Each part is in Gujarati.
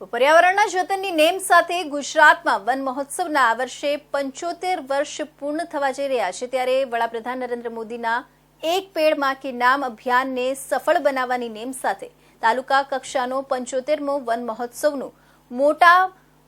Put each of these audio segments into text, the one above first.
પર્યાવરણના જતનની નેમ સાથે ગુજરાતમાં વન મહોત્સવના આ વર્ષે પંચોતેર વર્ષ પૂર્ણ થવા જઈ રહ્યા છે. ત્યારે વડાપ્રધાન નરેન્દ્ર મોદીના એક પેડમાં કે નામ અભિયાનને સફળ બનાવવાની નેમ સાથે તાલુકા કક્ષાનો પંચોતેરમો વન મહોત્સવનું મોટા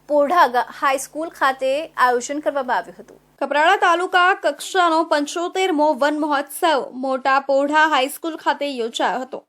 પોઢા હાઈસ્કૂલ ખાતે આયોજન કરવામાં આવ્યું હતું. કપરાડા તાલુકા કક્ષાનો પંચોતેરમો વન મહોત્સવ મોટા પોઢા હાઈસ્કૂલ ખાતે યોજાયો હતો.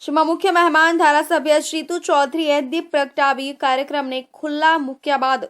જેમાં મુખ્ય મહેમાન ધારાસભ્ય જીતુ ચૌધરીએ દીપ પ્રગટાવી કાર્યક્રમને ખુલ્લા મૂક્યા બાદ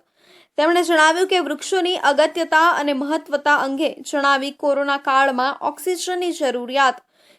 તેમણે જણાવ્યું કે વૃક્ષોની અગત્યતા અને મહત્વતા અંગે જણાવી કોરોના કાળમાં ઓક્સિજનની જરૂરિયાત.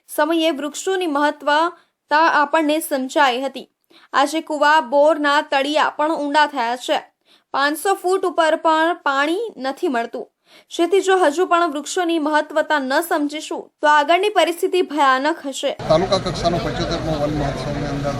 સમયે વૃક્ષોની મહત્વતા આપણને સમજાઈ હતી. આજે કુવા, બોરના તળિયા પણ ઊંડા થયા છે. પાંચસો ફૂટ ઉપર પણ પાણી નથી મળતું. જેથી જો હજુ પણ વૃક્ષોની મહત્વતા ન સમજીશું, તો આગળની પરિસ્થિતિ ભયાનક હશે. તાલુકા કક્ષાનો પંચોતેરમો વન મહોત્સવની અંદર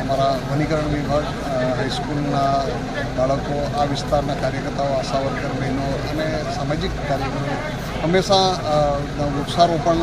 અમારા વનીકરણ વિભાગ હાઈસ્કૂલના બાળકો આ વિસ્તારના કાર્યકર્તાઓ આશા વર્કર બહેનો અને સામાજિક કાર્યકરો હંમેશા વૃક્ષારોપણ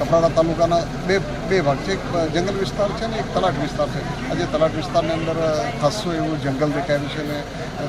કપરાડા તાલુકાના બે બે ભાગ છે. એક જંગલ વિસ્તાર છે ને એક તલાટ વિસ્તાર છે. આજે તલાટ વિસ્તારની અંદર ખાસ્સું એવું જંગલ દેખાયું છે ને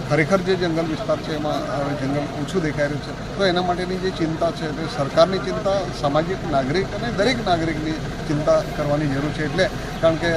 ખરેખર જે જંગલ વિસ્તાર છે એમાં હવે જંગલ ઓછું દેખાઈ રહ્યું છે. તો એના માટેની જે ચિંતા છે તે સરકારની ચિંતા, સામાજિક નાગરિક અને દરેક નાગરિકની ચિંતા કરવાની જરૂર છે એટલે કારણ કે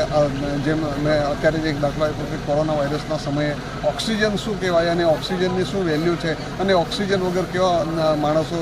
જેમ મેં અત્યારે જે એક દાખલો આપ્યો કે કોરોના વાયરસના સમયે ઓક્સિજન શું કહેવાય અને ઓક્સિજનની શું વેલ્યુ છે અને ઓક્સિજન વગર કેવા માણસો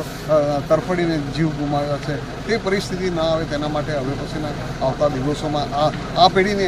તરફડીને જીવ ગુમાવ્યા છે. તે પરિસ્થિતિ ના આવે તેના માટે હવે પછીના આવતા દિવસોમાં આ આ પેઢીને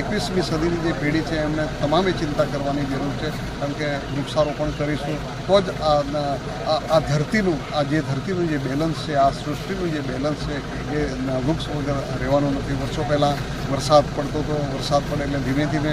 એકવીસમી સદીની જે પેઢી છે, એમને તમામે ચિંતા કરવાની જરૂર છે. કારણ કે વૃક્ષારોપણ કરીશું તો જ આ ધરતીનું આ જે ધરતીનું જે બેલેન્સ છે, આ સૃષ્ટિનું જે બેલેન્સ છે, એ વૃક્ષ વગર રહેવાનું નથી. વર્ષો પહેલાં વરસાદ પડતો તો વરસાદ પડે એટલે ધીમે ધીમે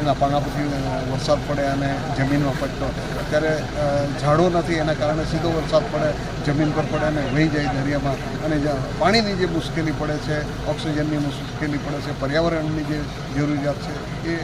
એના પાણા પછી વરસાદ પડે અને જમીનમાં પડતો. અત્યારે ઝાડો નથી, એના કારણે સીધો વરસાદ પડે, જમીન પર પડે અને વહી જાય દરિયામાં. અને જ્યાં પાણીની જે મુશ્કેલી પડે છે, ઓક્સિજનની મુશ્કેલી પડે છે, પર્યાવરણની જે જરૂરિયાત છે, એ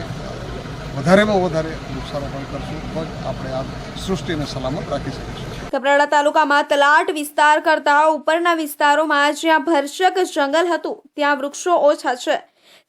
વધારેમાં વધારે વૃક્ષારોપણ કરશું. તો જ આપણે આ સૃષ્ટિને સલામત રાખી શકીશું. કપરાડા તાલુકામાં તલાટ વિસ્તાર કરતા ઉપરના વિસ્તારોમાં જ્યાં ભરચક જંગલ હતું, ત્યાં વૃક્ષો ઓછા છે.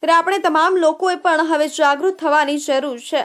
ત્યારે આપણે તમામ લોકોએ પણ હવે જાગૃત થવાની જરૂર છે.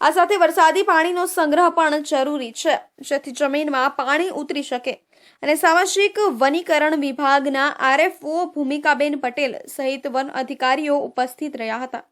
આ સાથે વરસાદી પાણીનો સંગ્રહ પણ જરૂરી છે. જેથી જમીનમાં પાણી ઉતરી શકે. અને સામાજિક વનીકરણ વિભાગના આરએફઓ ભૂમિકાબેન પટેલ સહિત વન અધિકારીઓ ઉપસ્થિત રહ્યા હતા.